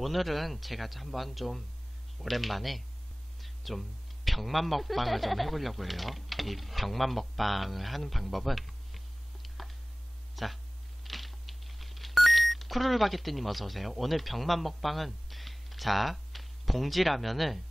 오늘은 제가 한번 좀 오랜만에 좀 병만 먹방을 좀 해보려고 해요. 이 병만 먹방을 하는 방법은 자 쿠르르 바게뜨님 어서 오세요. 오늘 병만 먹방은 자 봉지 라면을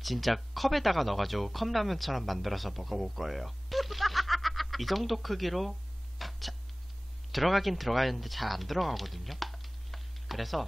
진짜 컵에다가 넣어가지고 컵라면처럼 만들어서 먹어볼 거예요. 이 정도 크기로 자, 들어가긴 들어가는데 잘 안 들어가거든요. 그래서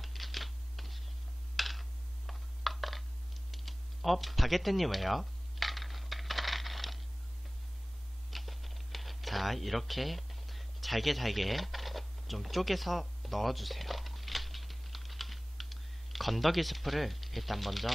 어 바게트님 왜요? 자 이렇게 잘게 잘게 좀 쪼개서 넣어주세요. 건더기 스프를 일단 먼저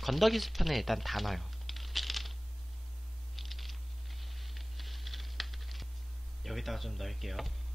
건더기 스프는 일단 다 넣어요. 여기다가 좀 넣을게요.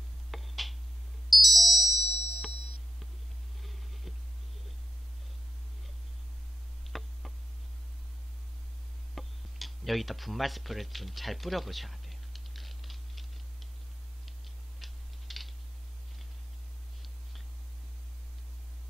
여기다 분말 스프를 좀 잘 뿌려보셔야 돼요.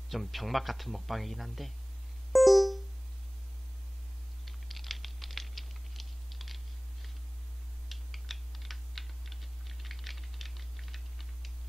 좀 병맛 같은 먹방이긴 한데.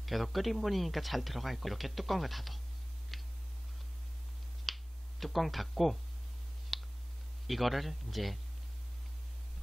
그래도 끓인 분이니까 잘 들어갈 거. 이렇게 뚜껑을 닫아. 뚜껑 닫고 이거를 이제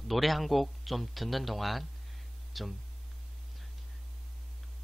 노래 한 곡 좀 듣는 동안 좀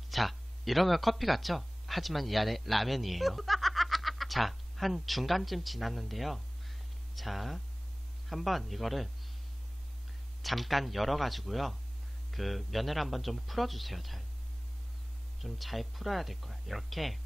자 이러면 커피 같죠? 하지만 이 안에 라면이에요. 자 한 중간쯤 지났는데요. 자 한번 이거를 잠깐 열어가지고요. 그 면을 한번 좀 풀어주세요 잘. 좀 잘 풀어야 될 거야. 이렇게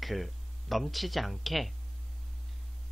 그 넘치지 않게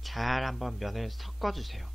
잘 한번 면을 섞어주세요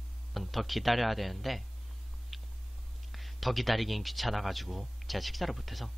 더 기다려야 되는데 더 기다리긴 귀찮아가지고 제가 식사를 못해서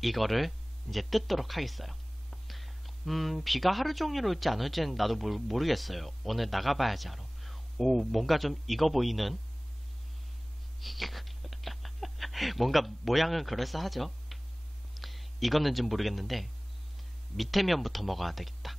이거를 이제 뜯도록 하겠어요. 음 비가 하루 종일 올지 안 올지는 나도 모르, 겠어요 오늘 나가봐야지 알아. 오 뭔가 좀 익어 보이는 뭔가 모양은 그럴싸하죠. 익었는지 모르겠는데 밑에 면부터 먹어야 되겠다.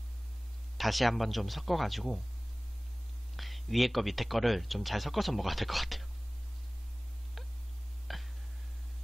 다시 한번 좀 섞어가지고 위에 거 밑에 거를 좀 잘 섞어서 먹어야 될 것 같아요.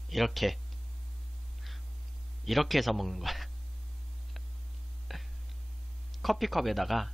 이렇게 이렇게 해서 먹는 거야. 커피컵에다가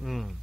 음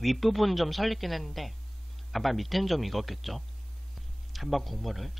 윗부분 좀 설리긴 했는데 아마 밑에는 좀 익었겠죠. 한번 국물을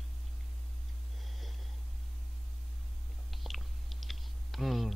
음.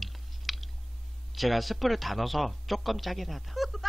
제가 스프를 다 넣어서 조금 짜긴 하다.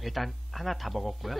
일단 하나 다 먹었고요.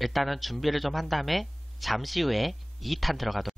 일단은 준비를 좀 한 다음에 잠시 후에 2탄 들어가도록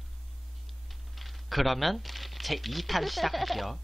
그러면 제 2탄 시작할게요.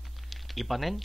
이번엔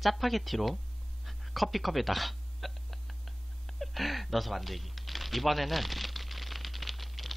짜파게티로 커피컵에다가 넣어서 만들기. 이번에는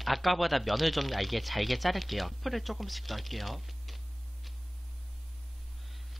아까보다 면을 좀 알게 잘게 자를게요. 풀을 조금씩 넣을게요.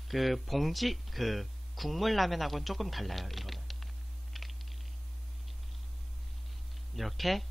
그 봉지 그 국물 라면하고는 조금 달라요 이거는. 이렇게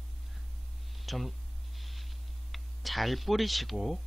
좀 잘 뿌리시고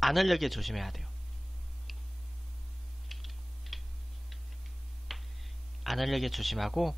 안 흘리게 조심해야 돼요 안 흘리게 조심하고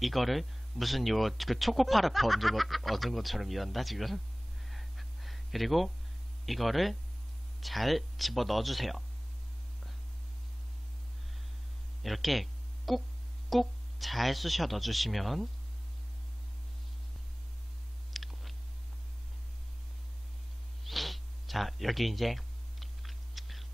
이거를 무슨 요 그 초코파르프 얻은, 것, 얻은 것처럼 이런다 지금? 그리고 이거를 잘 집어 넣어주세요. 이렇게 꾹꾹 잘 쑤셔 넣어주시면 자 여기 이제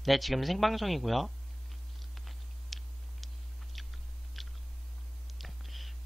네 지금 생방송이고요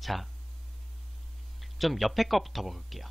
자, 좀 옆에 거부터 먹을게요.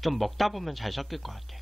좀 먹다 보면 잘 섞일 것 같아.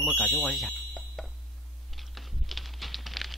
국물까지 원샷.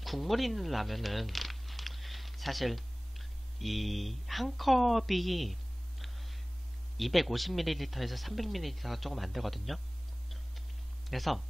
국물 있는 라면은 사실 이 한 컵이 250ml에서 300ml가 조금 안 되거든요. 그래서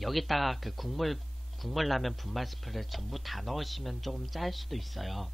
여기다가 그 국물 국물 라면 분말 스프를 전부 다 넣으시면 조금 짤 수도 있어요.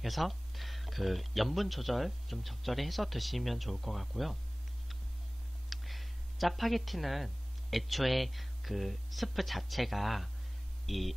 그래서 그 염분 조절 좀 적절히 해서 드시면 좋을 것 같고요. 짜파게티는 애초에 그 스프 자체가 이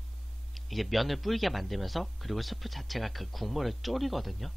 이게 면을 불게 만들면서 그리고 스프 자체가 그 국물을 졸이거든요.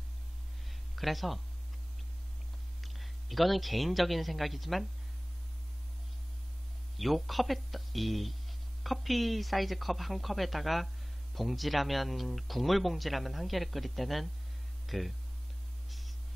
그래서 이거는 개인적인 생각이지만 요 컵에 이 커피 사이즈 컵 한 컵에다가 봉지라면 국물 봉지라면 한 개를 끓일 때는 그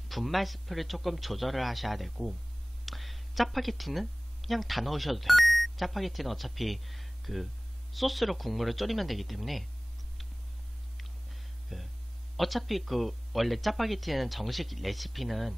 분말 스프를 조금 조절을 하셔야 되고 짜파게티는 그냥 다 넣으셔도 돼요. 짜파게티는 어차피 그 소스로 국물을 졸이면 되기 때문에 그 어차피 그 원래 짜파게티는 정식 레시피는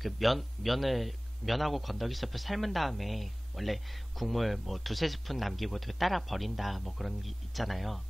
그 면 면을 면하고 건더기 스프 삶은 다음에 원래 국물 뭐 두세 스푼 남기고 그 따라 버린다 뭐 그런 게 있잖아요.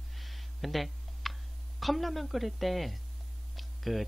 근데 컵라면 끓일 때 그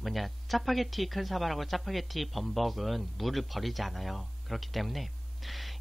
뭐냐 짜파게티 큰 사발하고 짜파게티 범벅은 물을 버리지 않아요. 그렇기 때문에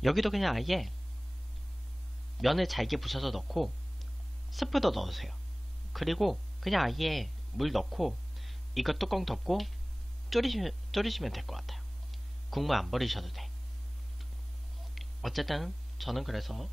여기도 그냥 아예 면을 잘게 부셔서 넣고 스프도 넣으세요. 그리고 그냥 아예 물 넣고 이거 뚜껑 덮고 졸이시면, 졸이시면 될 것 같아요. 국물 안 버리셔도 돼. 어쨌든 저는 그래서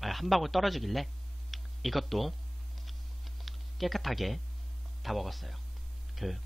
아, 한 방울 떨어지길래 이것도 깨끗하게 다 먹었어요. 그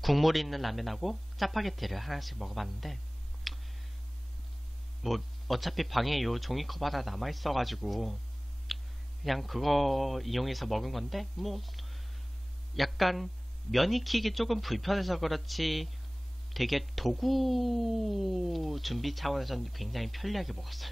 국물 있는 라면하고 짜파게티를 하나씩 먹어봤는데 뭐 어차피 방에 요 종이컵 하나 남아 있어가지고 그냥 그거 이용해서 먹은 건데 뭐 약간 면 익히기 조금 불편해서 그렇지 되게 도구 준비 차원에서는 굉장히 편리하게 먹었어요.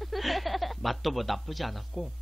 맛도 뭐 나쁘지 않았고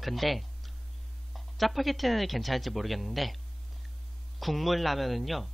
근데 짜파게티는 괜찮을지 모르겠는데 국물 라면은요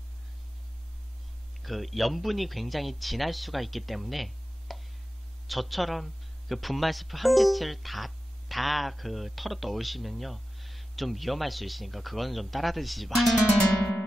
그 염분이 굉장히 진할 수가 있기 때문에 저처럼 그 분말 스프 한 개치를 다 다 그 털어 넣으시면요 좀 위험할 수 있으니까 그거는 좀 따라 드시지 마세요.